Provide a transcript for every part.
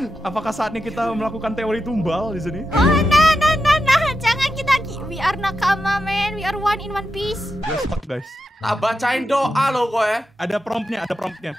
teman-teman, apakah saatnya kita melakukan teori tumbal di sini? Oh, nah, nah, nah, nah. Jangan kita we are nakama, man. We are one in one piece. Dia stuck, guys. Tak bacain doa lo kok ya. Ada promptnya, ada promptnya.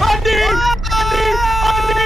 Andi! Andi! Andi!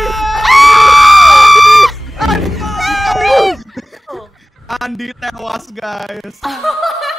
Andi! Andi tewas, guys.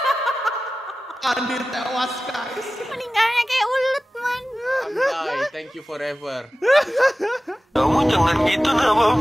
Andi tewas, guys. Meninggalnya kayak ulet. Bye, thank you forever. Kamu jangan gitu sama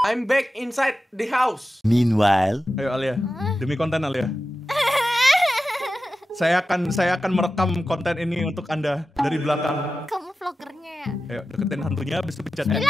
I'm back inside the house. Meanwhile, Ayo Alia, demi konten Alia. Saya akan saya akan merekam konten ini untuk Anda dari belakang. Kamu vlogernya ya? Ayo deketin hantunya habis itu pencet N.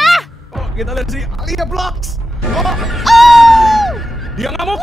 Oh, kita lihat sih Alia blocks. Oh, Oh! dia ngamuk.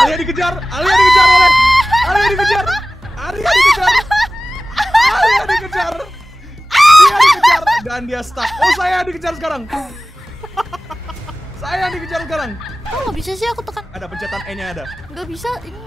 Alia dikejar. Alia dikejar oleh. Dan dia stuck. Oh, saya dikejar sekarang. saya dikejar sekarang. Kok nggak bisa sih aku tekan? Ada pencetan E-nya ada. Nggak bisa. Ini.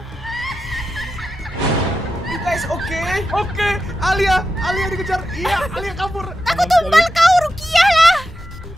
You guys okay? Oke, Alia, Alia dikejar. Iya, Alia kabur. Aku tumbal kau, Rukiah lah.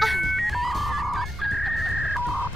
Ah.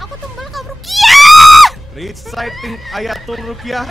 Aku tumbal kau, Rukiah. Reciting ayatul rupiah.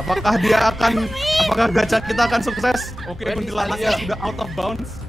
Apakah dia akan apakah gacha kita akan sukses? Oke, is kuntilanaknya sudah out of bounds.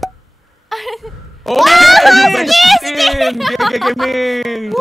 In GG Gaming.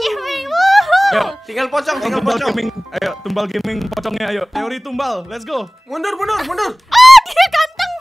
Gaming, woohoo. Ayo, Tinggal pocong, tinggal tumbal pocong. gaming. Ayo, tumbal gaming pocongnya ayo. Teori tumbal, let's go. Mundur, mundur, mundur. Oh, dia ganteng.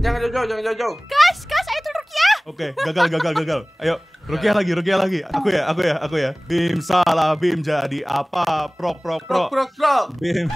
Jangan jauh-jauh, jangan jauh-jauh. Gas, gas, ayo tuh Rukiah. Oke, gagal, gagal, gagal. Ayo, Rukiah lagi, Rukiah lagi. Aku ya, aku ya, aku ya. Bim salah, Bim jadi apa? Prok, prok, Pro, prok. pro, pro. Bim.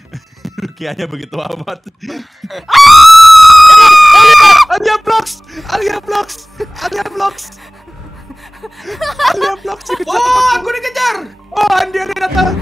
Rukiahnya begitu amat. Alia blocks! Alia blocks! Alia blocks! Alia blocks! dikejar. Oh, aku dikejar. Oh, Andi ada datang!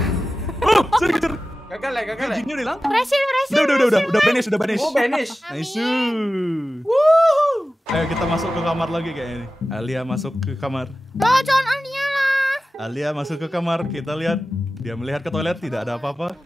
Oh, saya dikejar! Gagal ya, gagal ya. Jinnya udah hilang? Berhasil, berhasil. Udah, udah, udah, udah, udah banish, udah banish. Oh, banish. Nice. Woo. Ayo kita masuk ke kamar lagi kayaknya nih. Alia masuk ke kamar. Oh, jangan Alia lah. Alia masuk ke kamar. Kita lihat dia melihat ke toilet tidak ada apa-apa.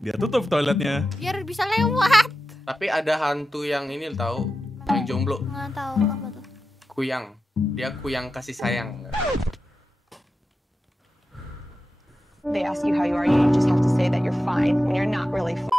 Dia tutup toiletnya. Biar bisa lewat. Tapi ada hantu yang ini tahu, yang jomblo, Nggak tahu apa tuh. kuyang. Dia kuyang kasih sayang. They ask you how you are, you just have to say that you're fine when you're not really fine.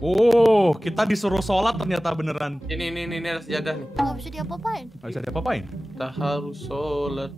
Oh, kita disuruh sholat ternyata beneran. Ini, ini, ini, ini ada sejadah nih. Nggak bisa diapa-apain. Gak bisa diapa-apain. Kita harus sholat.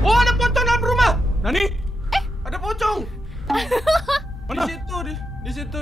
Oh, ada pocong dalam rumah. Nani?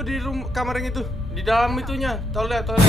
Di room kamar yang itu. Di dalam itunya. Toilet, toilet.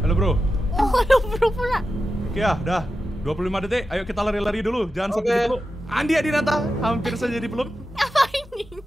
Halo bro. Oh, lu bro pula. Oke ya, dah. 25 detik. Ayo kita lari-lari dulu. Jangan sampai Oke. dipeluk. Andi Adinata hampir saja dipeluk. Apa ini?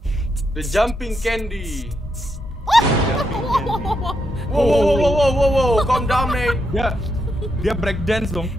The jumping candy. Jumping Wow, candy. wow, wow, wow. Wow, wow, wow, wow, wow, wow, wow. Calm down, mate. Dia dia break dance dong.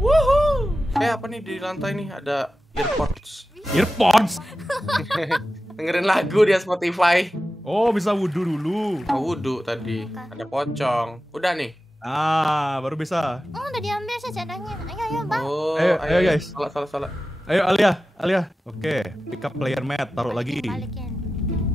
Woohoo. Eh, apa nih di lantai nih? Ada earpods. Earpods. Dengerin lagu dia Spotify. Oh, bisa wudhu dulu. Oh, wudhu tadi. Ada pocong. Udah nih. Ah, baru bisa. Oh, udah diambil sajadahnya. Ayo, ayo, Bang. Oh, Ayo, ayo, guys. Salah, salah, salah. Ayo Alia, Alia. Oke, pick up player mat, taruh lagi. Balikin.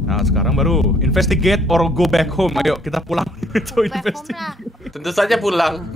Nah, sekarang baru investigate or go back home. Ayo, kita pulang. Itu investigate. Tentu saja pulang.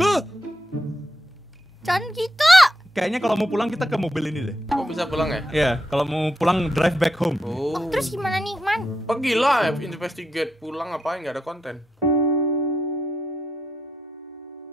Jangan gitu. Kayaknya kalau mau pulang kita ke mobil ini deh. Oh, bisa pulang ya? Iya, kalau mau pulang drive back home. Oh, Oh. terus gimana nih, Man? Pergilah investigate pulang ngapain nggak ada konten.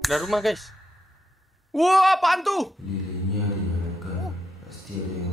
Ada rumah guys. Wah apaan tuh?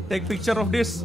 Take picture of this.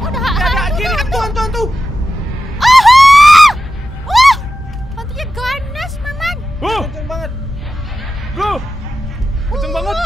Oh, udah Ada kiri hantu hantu hantu. Ah! Wah! Hantunya ganas, Maman. Oh, banget. bro. Kenceng banget.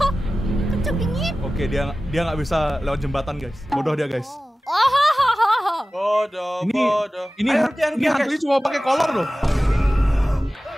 Kenceng bingit. Oke, dia dia nggak bisa lewat jembatan, guys. Bodoh dia, guys. Oh. Oh. Bodoh, Ini bodoh. ini Ayo, ini hantunya guys. cuma pakai kolor loh.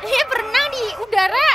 Dia berenang di udara.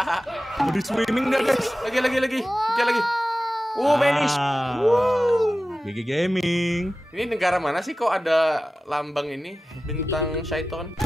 Body swimming dia, guys. lagi lagi lagi. Rukiah lagi. Uh, vanish. Ah. GG Gaming. Ini negara mana sih kok ada lambang ini bintang syaiton?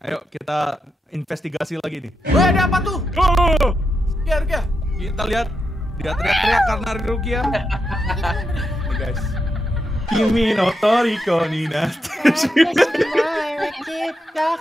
Ayo kita investigasi lagi nih. Wah, ada apa tuh? Oh, Rukiah, Rukiah. kita lihat dia teriak-teriak karena Rukia. Nih guys. Kimi no toriko ni.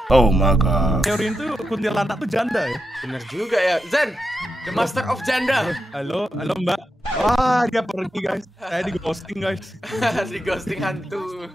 Oh my god. Teori itu kuntilanak tuh janda ya? Bener juga ya. Zen, the master of janda. Halo, halo mbak. Wah, dia pergi guys. Saya di ghosting guys. di ghosting hantu.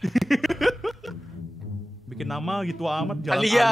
Bikin nama gitu amat. Jalan Alia.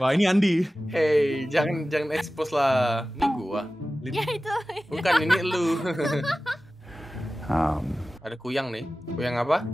Wah, ini Andi. Hey, jangan jangan expose lah. Ini gua. Ya itu. Bukan ini lu. Um, Ada kuyang nih. Kuyang apa?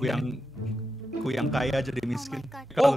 Kuyang kuyang kaya jadi miskin. Oh God. Kalau Oh,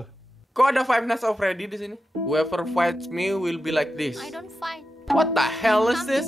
kok ada Five Nights of Freddy di sini? Whoever fights me will be like this. I don't fight. What the hell is this?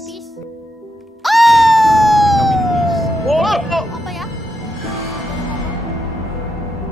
Oh, oh, ya?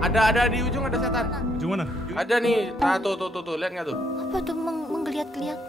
Ada ada di ujung ada setan. ujung mana? Ada nih. Nah, tuh tuh tuh tuh, lihat nggak tuh? Apa tuh meng menggeliat-geliat?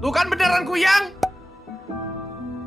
Lu kan beneran kuyang?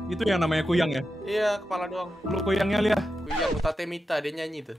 Itu yang namanya kuyang ya? Iya, kepala doang. Lu kuyangnya lihat. Kuyang Utate Mita dia nyanyi tuh.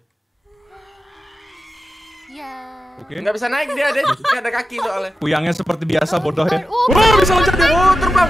Ya. Oke. Nggak bisa naik dia, dia, dia ada kaki soalnya. Kuyangnya seperti biasa bodoh ya. Oh, Wah, bisa loncat dia. Oh, terbang.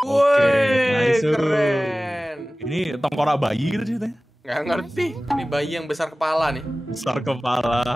Oke, Woi, nice. keren. Ini tengkorak bayi gitu ceritanya. Nggak ngerti. Ini bayi yang besar kepala nih. Besar kepala.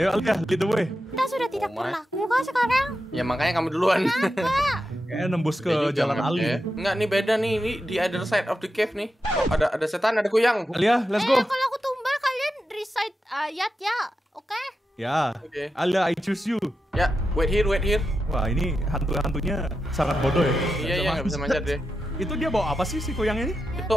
Ayo Alia, lead the way. Kita sudah tidak Oh berlaku kah sekarang? Ya makanya kamu duluan. Kayaknya nembus ke jalan Ali. ya. Enggak, nih beda nih. Ini di other side of the cave nih. Oh, ada ada setan, ada kuyang. Alia, let's go. Eh, kalau aku tumbal kalian recite ayat ya. Oke? Ya. Oke. Alia, I choose you. Ya, wait here, wait here. Wah, ini hantu-hantunya sangat bodoh ya. Iya, iya, nggak bisa manjat deh. Itu dia bawa apa sih si kuyang ini? Itu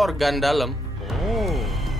organ dalam. Oh.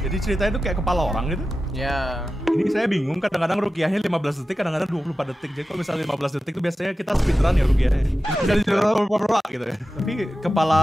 Jadi ceritanya itu kayak kepala orang gitu. Ya. Ini saya bingung, kadang-kadang rukiahnya 15 detik, kadang-kadang 24 detik. Jadi kalau misalnya 15 detik itu biasanya kita speedrun ya rukiahnya. Jadi gitu ya. Tapi kepala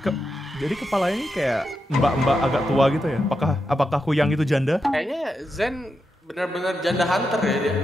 ke, jadi kepala ini kayak mbak-mbak agak tua gitu ya. Apakah apakah kuyang itu janda? Kayaknya Zen benar-benar janda hunter ya dia.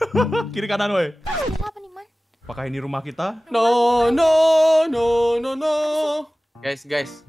Kiri kanan woi. Ini apa nih, Man? Apakah ini rumah kita? No, no, no, no, no. Guys, guys.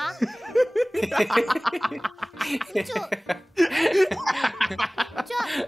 Hah? Lucu.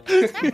Lucu.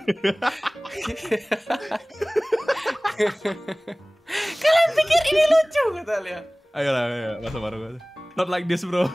Kalian pikir ini lucu kata Alia. Ayolah, ayo, masa baru. Not like this, bro.